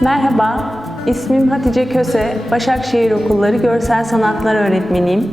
Merhaba, ismim Hatice Köse, Başakşehir Okulları Görsel Sanatlar Öğretmeniyim.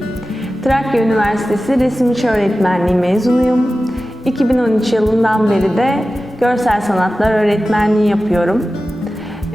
Trakya Üniversitesi Resim İş Öğretmenliği mezunuyum. 2013 yılından beri de görsel sanatlar öğretmenliği yapıyorum.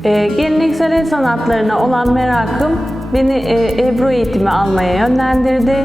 Ee, geleneksel el sanatlarına olan merakım beni e, Ebru eğitimi almaya yönlendirdi.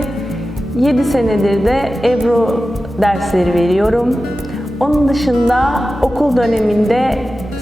7 senedir de Ebru dersleri veriyorum. Onun dışında okul döneminde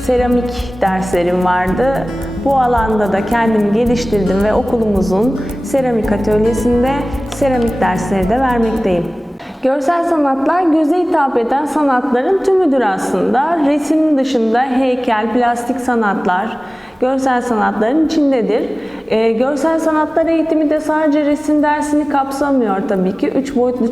seramik derslerim vardı. Bu alanda da kendimi geliştirdim ve okulumuzun seramik atölyesinde seramik dersleri de vermekteyim. Görsel sanatlar göze hitap eden sanatların tümüdür aslında. Resim dışında heykel, plastik sanatlar, görsel sanatların içindedir. Ee, görsel sanatlar eğitimi de sadece resim dersini kapsamıyor tabii ki. Üç boyutlu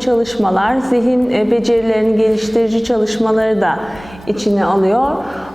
çalışmalar, zihin e, becerilerini geliştirici çalışmaları da içine alıyor.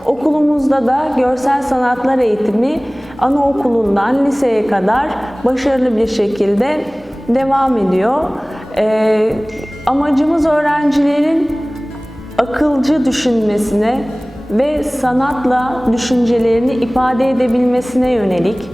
Okulumuzda da görsel sanatlar eğitimi anaokulundan liseye kadar başarılı bir şekilde devam ediyor. Ee, amacımız öğrencilerin akılcı düşünmesine ve sanatla düşüncelerini ifade edebilmesine yönelik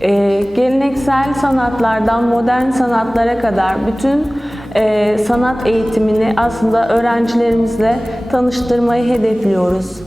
e, geleneksel sanatlardan modern sanatlara kadar bütün e, sanat eğitimini aslında öğrencilerimizle tanıştırmayı hedefliyoruz.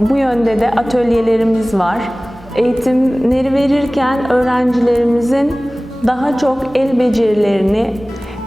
Bu yönde de atölyelerimiz var. Eğitimleri verirken öğrencilerimizin daha çok el becerilerini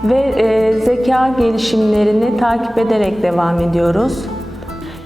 ve e, zeka gelişimlerini takip ederek devam ediyoruz.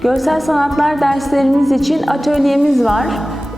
Görsel sanatlar derslerimiz için atölyemiz var.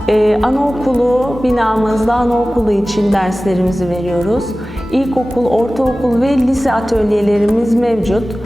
Ee, anaokulu binamızda anaokulu için derslerimizi veriyoruz. İlkokul, ortaokul ve lise atölyelerimiz mevcut.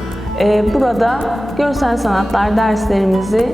Ee, burada görsel sanatlar derslerimizi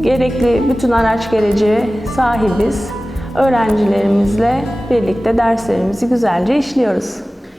gerekli bütün araç gereci sahibiz. Öğrencilerimizle birlikte derslerimizi güzelce işliyoruz.